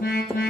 Música